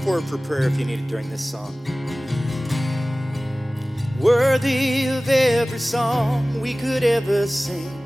forward for prayer if you need it during this song. Worthy of every song we could ever sing.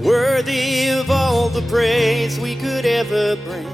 Worthy of all the praise we could ever bring.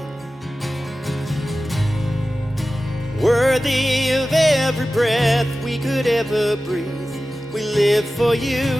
Worthy of every breath we could ever breathe. We live for you.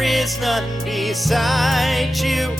There is none beside you.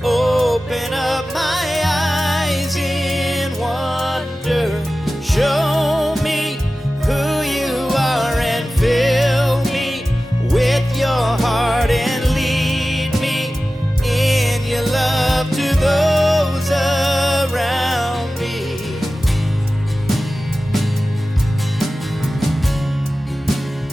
Open up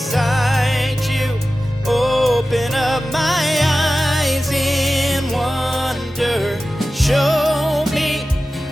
Beside you. Open up my eyes in wonder. Show me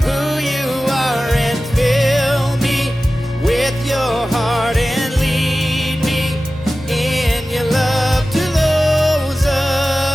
who you are and fill me with your heart and lead me in your love to those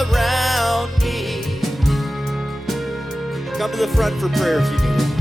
around me. Come to the front for prayer if you need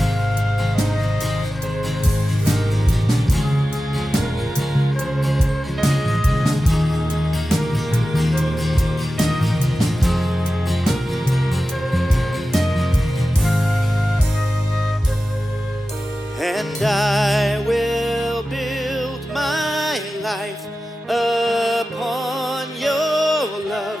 and I will build my life upon your love.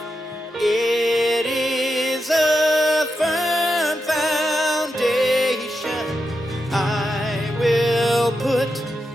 It is a firm foundation. I will put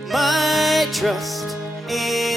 my trust in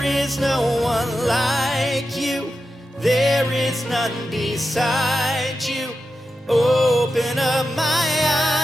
there is no one like you. There is none beside you. Open up my eyes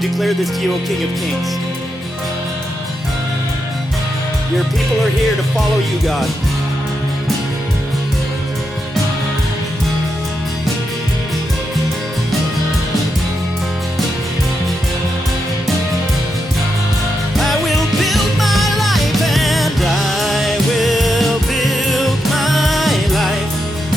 Declare this to you, O King of Kings. Your people are here to follow you, God.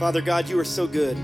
Father God, you are so good.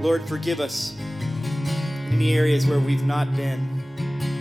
Lord, forgive us in any areas where we've not been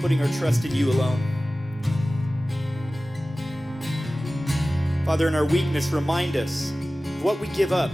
putting our trust in you alone. Father, in our weakness, remind us of what we give up,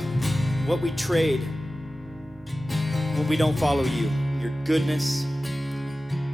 what we trade when we don't follow you. Your goodness,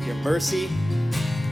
your mercy,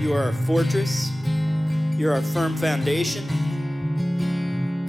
you are our fortress, you're our firm foundation.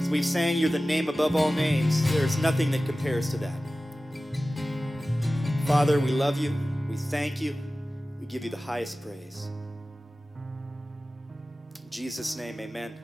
As we've sang, you're the name above all names. There's nothing that compares to that. Father, we love you. We thank you. We give you the highest praise. In Jesus' name, amen.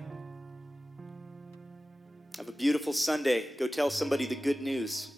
Have a beautiful Sunday. Go tell somebody the good news.